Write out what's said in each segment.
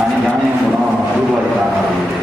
ஆணி யானையங்குளம் தூர்வாரிக்கலாம் அப்படின்ட்டு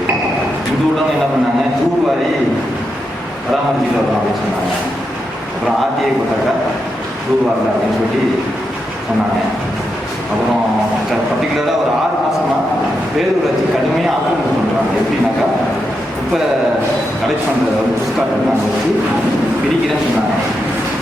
இது உள்ளவங்க என்ன பண்ணாங்க? தூர்வாரி பராமரிச்சுட்டு வரலாம் அப்படின்னு சொன்னாங்க. அப்புறம் ஆர்டிஐ போட்டாக்கா தூர்வாரல அப்படின்னு சொல்லி சொன்னாங்க. அப்புறம் பர்டிகுலராக ஒரு ஆறு மாதமாக பேரூர் வச்சு கடுமையாக ஆக்கிரமிப்பு பண்ணுறாங்க எப்படின்னாக்கா இப்போ கலெக்ட் பண்ணுறத ஒரு புஸ்காட் நாங்கள் வச்சு பிரிக்கிறேன்னு சொன்னாங்க.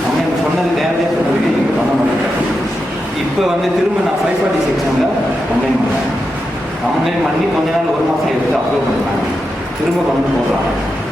அவங்க எனக்கு சொன்னது நேரடியாக சொன்னதுக்கு இங்கே பண்ண மாட்டேங்க இப்போ வந்து திரும்ப நான் ஃபைவ் ஃபார்ட்டி செக்ஷனில் கம்ப்ளைண்ட் பண்ணேன். கம்ப்ளைண்ட் பண்ணி கொஞ்ச நாள் ஒரு மாதம் எடுத்து அப்லோட் பண்ணுறாங்க திரும்ப கொண்டு போடுறாங்க.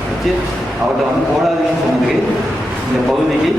வச்சு அவர்கிட்ட வந்து போடாதீங்கன்னு சொன்னதுக்கு இந்த பகுதிக்கு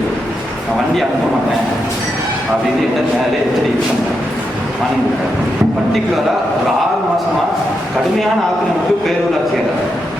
நான் வண்டி அனுப்ப மாட்டேன் அப்படின்னு என்ன மேலே எச்சரிக்கை பண்ணுறேன் வாங்கி கொடுத்தாரு. பர்டிகுலராக ஒரு ஆறு மாதமாக கடுமையான ஆக்கிரமிப்பு பேரூராட்சியர்.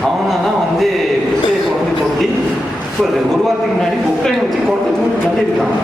அவங்க தான் வந்து குப்பையை கொண்டு கொட்டி இப்போ ஒரு வாரத்துக்கு முன்னாடி குப்பையை வச்சு கொண்டு தூக்கி தள்ளியிருக்காங்க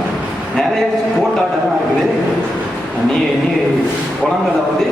நிறைய கோர்ட் ஆர்டர்லாம் இருக்குது. நீ நீ குளங்களை வந்து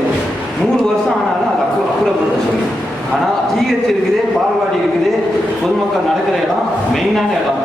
நூறு வருஷம் ஆனாலும் அது அப்புறம் அப்புறப்படுத்த சொல்லி ஆனால் ஜிஹெச் இருக்குது பால்வாடி இருக்குது பொதுமக்கள் நடக்கிற இடம் மெயினான இடம்.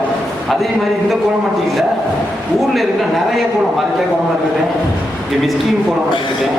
அதே மாதிரி இந்த குளம் மட்டும் இல்லை. ஊரில் இருக்கிற நிறைய குளம் மரத்தை குளம் இருக்கட்டும் இங்கே மிஸ்கின் குளம் இருக்கட்டும்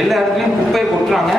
எல்லா இடத்துலையும் குப்பையை கொட்டுறாங்க.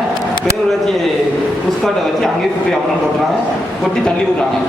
பேரூராட்சி புஸ்காட்டை வச்சு அங்கேயே குப்பையை அப்புறம் கொட்டுறாங்க. கொட்டி தள்ளி விடுறாங்க.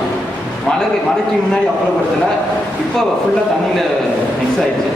மழை மழைக்கு முன்னாடி அப்புறப்படுத்தல இப்போ ஃபுல்லாக தண்ணியில் மிக்ஸ் ஆயிடுச்சு.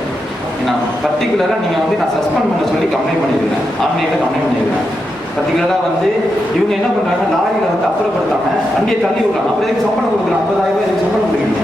நான் பர்டிகுலராக நீங்கள் வந்து நான் சஸ்பெண்ட் பண்ண சொல்லி கம்ப்ளைண்ட் பண்ணியிருக்கேன் ஆன்லைனில் கம்ப்ளைண்ட் பண்ணியிருக்கேன் பர்டிகுலராக வந்து இவங்க என்ன பண்ணுறாங்க லாரியில் வந்து அப்புறப்படுத்தாங்க வண்டியை தள்ளி விடுறாங்க. அப்புறம் எதுக்கு சம்பளம் கொடுக்குறாங்க. ஐம்பதாயிரம் ரூபாய் எதுக்கு சம்பளம் கொடுக்குறீங்க.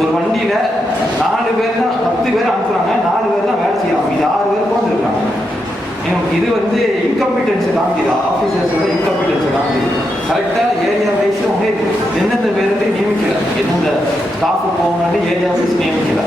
ஒரு வண்டியில் நாலு பேர் தான் பத்து பேர் அனுப்புகிறாங்க நாலு பேர் தான் வேலை செய்யலாம் இது ஆறு பேர் போந்துருக்காங்க இது வந்து இன்கம்பிட்டன்ஸை காமிக்குது ஆஃபீஸர்ஸோட இன்கம்பிட்டன்ஸை காமிக்குது கரெக்டாக ஏரியா வைஸ் அவங்க எந்தெந்த பேர் வந்து நியமிக்கல எந்தெந்த ஸ்டாஃப் போகணும்னு ஏரியா வைஸ் நியமிக்கல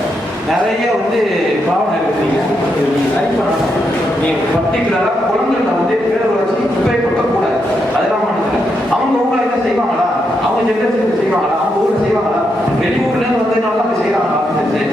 நிறைய வந்து ப்ராப்ளம் இருக்கு. நீங்கள் லைக் பண்ணணும். நீங்கள் பர்டிகுலராக குழந்தைகளை வந்து பேர் வச்சு குப்பை கொட்டக்கூடாது அதெல்லாம் பண்ணுறது அவங்க ஊரில் இதை செய்வாங்களா? அவங்க ஜென்ரேஷன் செய்வாங்களா? அவங்க ஊரில் செய்வாங்களா? வெளியூர்ல இருந்து வந்ததுனால தான் செய்கிறாங்களா அப்படின்னு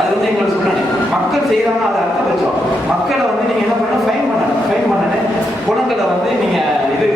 அது வந்து எங்களுக்கு சொல்லணும். மக்கள் செய்கிறாங்க அதை அர்த்தபட்சம் மக்களை வந்து நீங்கள் என்ன பண்ணணும் ஃபைன் பண்ணணும் ஃபைன் பண்ணணும் குளங்களை வந்து நீங்கள் இது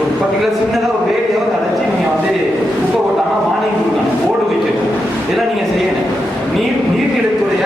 ஒரு பர்டிகுலர் சின்னதாக ஒரு வேலையாவது அடைச்சி நீங்கள் வந்து குப்பை போட்டாமல் மானியம் கொடுக்கணும் போர்டு வைக்கணும். இதெல்லாம் நீங்கள் செய்யணும். நீர் நீர்நிலைத்துறைய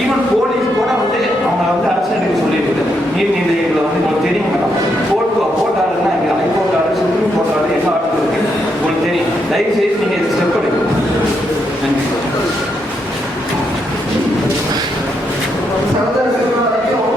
ஈவன் போலீஸ் கூட வந்து அவங்கள வந்து அரசு எடுக்க சொல்லியிருக்கு நீர்நிலைகளை வந்து உங்களுக்கு தெரியும் மேடம் கோர்ட் கோர்ட் ஆர்டர்னா இங்கே high court order Supreme Court order எல்லா ஆர்டர் இருக்கு உங்களுக்கு தெரியும் தயவு செய்து நீங்கள் இது ஸ்டெப் எடுக்கணும் நன்றி சகோதர சிறுவன் வரைக்கும்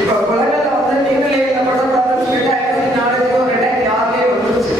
இப்ப குளங்கள்ல வந்து நீர்நிலைகள்ல கொட்டக்கூடாதுன்னு சொல்லிட்டு ஆயிரத்தி நானூத்தி ஒரு ரெண்டாயிரத்தி ஆறுலயே வந்துருச்சு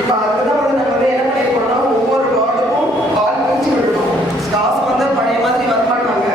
இப்ப அதுதான் வந்து நாங்க வந்து என்ன பண்ணிருக்கோம்னா ஒவ்வொரு வார்டுக்கும் ஆள் பிரிச்சு விட்டுருக்கோம் ஸ்டாஃப் வந்து பழைய மாதிரி வரமாட்டாங்க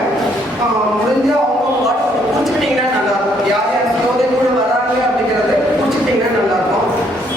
ஆஹ் முடிஞ்சு அவங்க வார்டு புடிச்சுக்கிட்டீங்கன்னா நல்லா இருக்கும் யார் யார் சோதை கூட வராங்க அப்படிங்கறது புடிச்சுக்கிட்டீங்கன்னா நல்லா இருக்கும்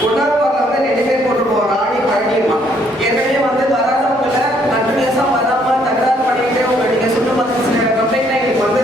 ஒன்றாவது வார்டில் வந்து ரெண்டு பேர் போட்டுருப்போம் ராணி பழனியம்மா ஏற்கனவே வந்து வராதவங்கள கண்டினியூஸா வராம தகராறு பண்ணிக்கிட்டே உங்க நீங்க சொன்ன மாதிரி சில கம்ப்ளைண்ட் எங்களுக்கு வந்து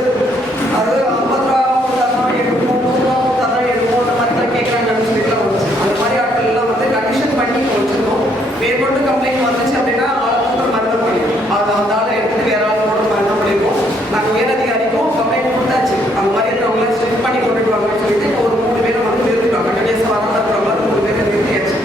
அது ஐம்பது ரூபா கொடுத்தாதான் எடுப்போம் நூறு ரூபா கொடுத்தாதான் எடுப்போம் அந்த மாதிரி தான் கேட்குறாங்கன்னு சொல்லிட்டுலாம் வந்துச்சு அந்த மாதிரி ஆட்கள் எல்லாம் வந்து கண்டிஷன் பண்ணி வச்சிருக்கோம் மேற்கொண்டு கம்ப்ளைண்ட் வந்துச்சு அப்படின்னா ஆளை போட்டு மரணம் பண்ணிடுவோம் அது அந்த ஆளை எடுத்துட்டு வேற ஆள் போட்டு மரணம் பண்ணிடுவோம் நாங்கள் உயர் அதிகாரிக்கும் கம்ப்ளைண்ட் கொடுத்தாச்சு அந்த மாதிரி இருக்கிறவங்கள ஸ்ட்ரிக் பண்ணி கொண்டுட்டு வாங்கன்னு சொல்லிட்டு இப்போ ஒரு மூணு பேரை வந்து நிறுத்திட்டோம் கண்டினியூஸாக வராமல் இருக்கிறவங்க மூணு பேரை நிறுத்தியாச்சு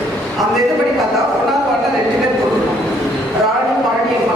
அந்த இதுபடி பார்த்தா ஒன்றாவது வார்டில் ரெண்டு பேர் போட்டுருக்கோம் ராணி பழனி அம்மா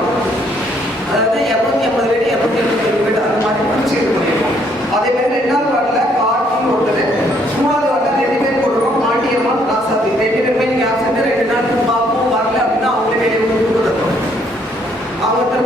அதாவது இரநூத்தி ஐம்பது வீடு இரநூத்தி எழுபத்தி ஏழு வீடு அந்த மாதிரி பிரிச்சு இது பண்ணியிருக்கோம் அதே மாதிரி ரெண்டாவது வார்டில் கார்த்தின்னு ஒருத்தர் மூணாவது வார்டில் ரெண்டு பேர் போடுறோம் பாண்டியம்மா ராசாத்தி ரெண்டு பேருமே நீங்கள் ஆப்சென்ட் ரெண்டு நாளுக்கு பார்ப்போம் வரல அப்படின்னா அவங்களே வெளியே வந்து கொடுத்துருக்கோம்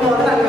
அவங்க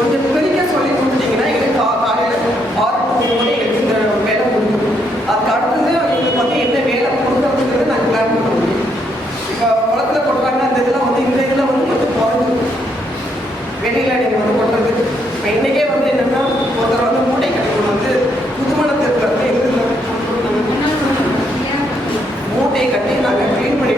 கொஞ்சம் பிரிக்க சொல்லி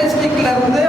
டிஸ்ட்ரிக்ட்லேருந்து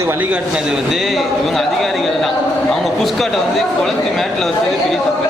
வந்து வழிகாட்டினது வந்து இவங்க அதிகாரிகள் தான். அவங்க புஷ்காட்டை வந்து குளத்து மேட்டில் வச்சது பெரிய தப்பு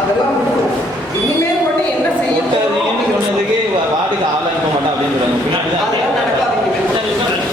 அதெல்லாம் விட்டுருவோம். இனிமேல் மட்டும் என்ன செய்ய போறோம் நீங்க சொன்னதுக்கு வா- வார்டுக்கு ஆள் அனுப்ப மாட்டோம் அப்படின்றாங்க பின்னாடி தான் அதெல்லாம் நடக்காது இனிமேல்.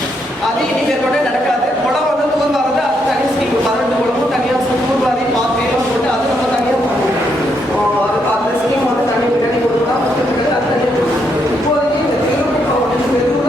அது இனிமேல் கூட நடக்காது குளம் வந்து தூர் வரது அது தனி ஸ்கீம் பன்னெண்டு குளமும் தனியாக தூர் வாரி பாத்திரம் போட்டு அது நம்ம தனியாக பண்ணுவோம் அது அந்த ஸ்கீம் வந்து தனி பின்னாடி கொடுத்தா அது தனியாக கொடுக்கணும். இப்போதைக்கு இந்த திருப்பூர் வந்து தெருவில்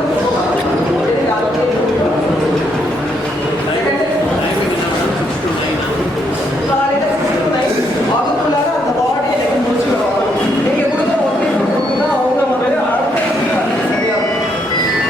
காலையில six to nine, அதுக்குள்ளார அந்த body எனக்கு முடிச்சுட்டு வரணும். நீங்க கொடுக்குற ஒரே கொடுத்தீங்கன்னா அவங்க வந்து அடுத்த இது சரியாகும்.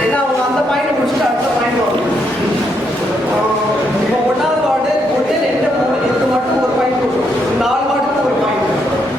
ஏன்னா அவங்க அந்த பாயிண்ட் முடிச்சுட்டு அடுத்த பாயிண்ட் வரும் ஆஹ் இப்போ ஒன்றாவது வார்டு ஒன்று ரெண்டு மூணு இது மட்டும் ஒரு பாயிண்ட் கொடுக்கும் நாலு வார்டுக்கு ஒரு பாயிண்ட்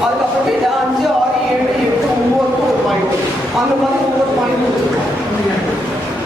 அதுக்கப்புறமேட்டு அஞ்சு ஆறு ஏழு எட்டு ஒன்பதுக்கு ஒரு பாயிண்ட் அந்த மாதிரி ஒவ்வொரு பாயிண்ட் கொடுத்துருக்கோம்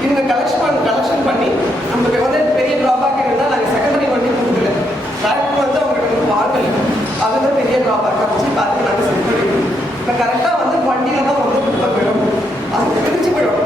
இவங்க கலெக்ஷன் பண்ண கலெக்ஷன் பண்ணி நமக்கு வந்து பெரிய ட்ராபேக் இருந்தால் நாங்கள் செகண்டரி வண்டி கொடுக்கல பேங்க் வந்து அவங்களுக்கு வந்து வாங்கல அதுதான் பெரிய ட்ராபேக் வச்சு பார்த்து நாங்கள் செட் பண்ணிடுவோம் இப்போ கரெக்டாக வந்து வண்டியில் தான் வந்து குப்பை விடும் அது பிரிச்சு விடும்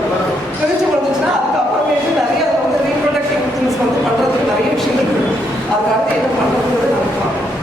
பிரிச்சு விழுந்துச்சுன்னா அதுக்கப்புறமேட்டு நிறைய அதை வந்து ரீப்ரொடக்டிவ் திங்ஸ் வந்து பண்ணுறதுக்கு நிறைய விஷயங்கள் இருக்கு அதுக்கு அடுத்து என்ன பண்ணுறது நமக்கு பார்க்கணும்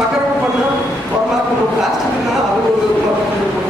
மக்களுக்கு பண்ணால் ஒரு மார்க் பண்ணும் பிளாஸ்டிக்னா அது ஒரு மார்க் பண்ணணும்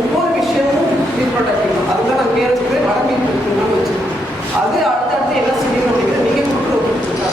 ஒவ்வொரு விஷயமும் ரீப்ரொடக்டிவ் அதுதான் நான் பேர் வச்சுக்கிறேன் வட மீன் இருக்குன்னு வச்சுருக்கோம் அது அடுத்தடுத்து என்ன செய்யணும் அப்படிங்கிறது நீங்கள் கொடுக்குற ஒத்துக்கிட்டு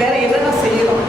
வேற என்னென்ன செய்யணும்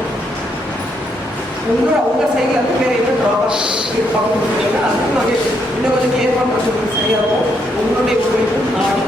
உங்களோட உங்க சைடில் இருந்து வேற என்ன ட்ராபாக் இருப்பாங்க கொடுத்தீங்கன்னா அதுக்கு நாங்கள் இன்னும் கொஞ்சம் கிளியர் பண்ணுறதுக்கு சரியாக இருக்கும் உங்களுடைய உதவிக்கு நாடு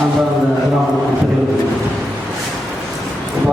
அந்த அந்த இதெல்லாம் அவங்களுக்கு தெரியுது இப்போ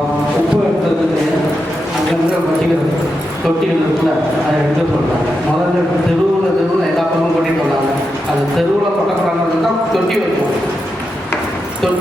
தொட்டிகள் இருக்குல்ல அதை எடுத்து சொல்கிறாங்க முதல்ல தெருவில் தெருவில் எல்லா பக்கமும் கொட்டிட்டு வந்தாங்க அது தெருவில் கொட்டக்கூடாதுன்னு தான் தொட்டி வைக்கும்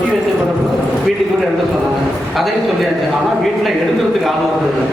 தொட்டி வச்ச பிறகு வீட்டுக்கு கூட எடுத்து சொன்னாங்க அதையும் சொல்லியாச்சு. ஆனால் வீட்டில் எடுக்கிறதுக்கு ஆள் தான்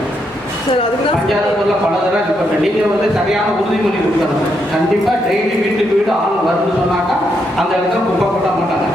பஞ்சாயத்துல பல தடவை இது பண்ணேன். நீங்கள் வந்து சரியான உறுதிமொழி கொடுக்கணும். கண்டிப்பாக டெய்லி வீட்டுக்கு வீடு ஆள் வருதுன்னு சொன்னாக்கா அந்த இடத்துல குப்பை கொட்ட மாட்டாங்க.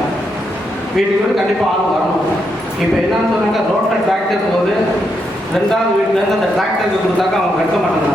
வீட்டுக்கு வீடு கண்டிப்பாக ஆள் வரணும். இப்போ என்னன்னு சொன்னாக்கா ரோட்டில் டிராக்டர் போது ரெண்டாவது வீட்டிலேருந்து அந்த டிராக்டருக்கு கொடுத்தாக்கா அவங்க எடுக்க மாட்டாங்க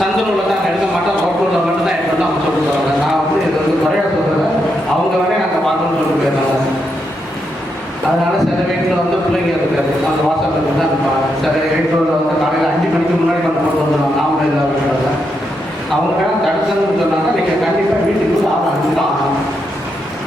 சந்தனூரில் தான் எடுக்க மாட்டோம் ரோட்டூரில் மட்டும் தான் எடுக்கணும் அவங்க சொல்லிட்டு வராங்க. நான் வந்து இது வந்து குறையா சொல்கிறேன் அவங்க வேலையை அங்கே பார்க்கணும்னு சொல்லிட்டு போயிருந்தாங்க அதனால சில வீட்டில் வந்து பிள்ளைங்க இருக்காது அந்த வாசலில் தான் இருப்பாங்க சில வீட்டில் வந்து காலையில் அஞ்சு மணிக்கு முன்னாடி கொண்டு போட்டு வந்துடுவாங்க நாமளும் எல்லா வீட்டில் அவங்க தடுக்கணும்னு சொன்னாங்க. நீங்கள் கண்டிப்பாக வீட்டுக்கு வந்து ஆள் அனுப்பி தான் ஆகணும்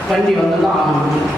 வண்டி வந்து தான் ஆகணும்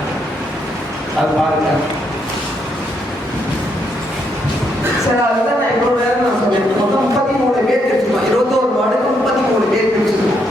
அது பாருங்க. சார் அதுதான் நான் இவ்வளோ நேரம் நான் சொன்னேன். மொத்தம் முப்பத்தி மூணு பேர் கிடைச்சிருக்கோம் இருபத்தோரு வார்டுக்கு முப்பத்தி மூணு பேர் கிடைச்சிருக்கோம்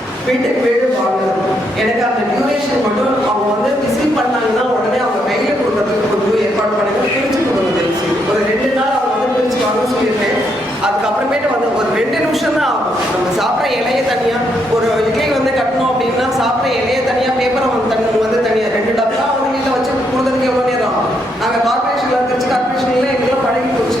வீட்டுக்கு வீடு வாங்கணும் எனக்கு அந்த டியூரேஷன் மட்டும் அவங்க வந்து விசிட் பண்ணாங்கன்னா உடனே அவங்க கையில் கொடுக்கறதுக்கு கொஞ்சம் ஏற்பாடு பண்ணுங்க பிரிச்சு கொடுங்க தயவு செய்து. ஒரு ரெண்டு நாள் அவங்க வந்து பிரிச்சு வாங்க சொல்லியிருக்கேன் அதுக்கப்புறமேட்டு வந்து ஒரு ரெண்டு நிமிஷம் தான் ஆகும் நம்ம சாப்பிட்ற இலைய தனியாக ஒரு இட்லி வந்து கட்டணும் அப்படின்னா சாப்பிட்ற இலைய தனியாக பேப்பரை வந்து தண்ணி வந்து தனியாக ரெண்டு டப்பா வந்து வீட்டில் வச்சு கொடுக்கறதுக்கு எவ்வளோ நேரம் ஆகும்? நாங்கள் கார்பரேஷனில் திருச்சி கார்பரேஷன்ல எங்கெல்லாம் பழகி போச்சு.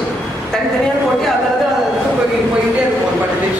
தனித்தனியாக போட்டு அதாவது அதுக்கு போய் போயிட்டே இருக்கும். ஒரு பத்து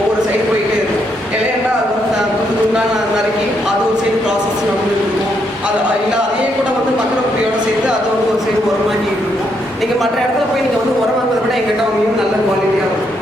ஒவ்வொரு சைடு போயிட்டே இருக்கும். இல்லைன்னா அது வந்து துண்டு துண்டா நான் நறுக்கி அது ஒரு சைடு ப்ராசஸ் நடந்துட்டு இருக்கும். அது இல்லை அதையே கூட வந்து மக்கள் குப்பையோட சேர்த்து அது வந்து ஒரு சைடு உரமாக்கிட்டு இருக்கும். நீங்கள் மற்ற இடத்துல போய் நீங்கள் வந்து உரம் வாங்குறத விட எங்கிட்ட அவங்க நல்ல குவாலிட்டியாக இருக்கும்.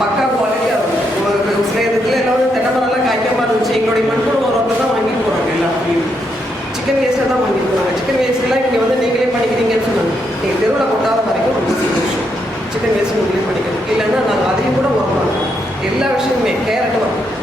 பக்கா குவாலிட்டியாக இருக்கும். உங்களுக்கு எல்லாரும் இடத்துல காய்க்காம இருந்துச்சு எங்களுடைய மண்புழு உரத்தை தான் வாங்கிட்டு போகிறாங்க எல்லாத்துலேயும். சிக்கன் வேஸ்ட்டை தான் வாங்கிட்டு போகிறாங்க சிக்கன் வேஸ்ட்லாம் இங்கே வந்து நீங்களே பண்ணிக்கிறீங்கன்னு சொன்னாங்க. நீங்கள் தெருவில் கொட்டாத வரைக்கும் ரொம்ப சந்தோஷம். சிக்கன் வேஸ்ட் நீங்களே பண்ணிக்கிறோம் இல்லைன்னா நாங்கள் அதையும் கூட உரம் எல்லா விஷயமுமே கேரட்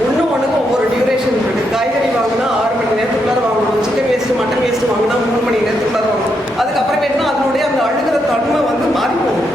ஒன்றும் ஒன்றுக்கும் ஒவ்வொரு டியூரேஷன் இருக்குது காய்கறி வாங்கினா ஆறு மணி நேரத்துக்குள்ளார வாங்கணும். சிக்கன் வேஸ்ட்டு மட்டன் வேஸ்ட்டு வாங்கினா மூணு மணி நேரத்துக்குள்ளார வாங்கணும். அதுக்கப்புறமேட்டுனா அதனுடைய அந்த அழுகிற தன்மை வந்து மாறி போகும்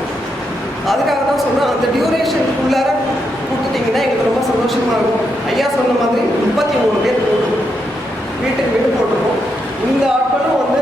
அதுக்காக தான் சொன்னால் அந்த டியூரேஷனுக்குள்ளார கொடுத்துட்டீங்கன்னா எங்களுக்கு ரொம்ப சந்தோஷமா இருக்கும். ஐயா சொன்ன மாதிரி முப்பத்தி மூணு பேர் போட்டுருவோம் வீட்டுக்கு வீடு போட்டுருவோம். இந்த ஆட்களும் வந்து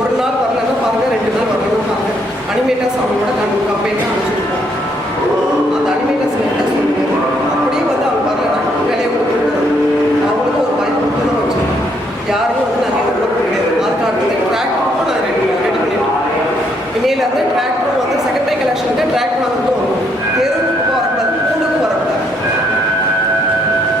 ஒரு நாள் வரலன்னா பாருங்க ரெண்டு நாள் வரலன்னா பாருங்க அனிமேட்டர்ஸ் சாமியோட கண் கம்பெனி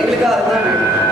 எங்களுக்கு அதுதான் வேணும்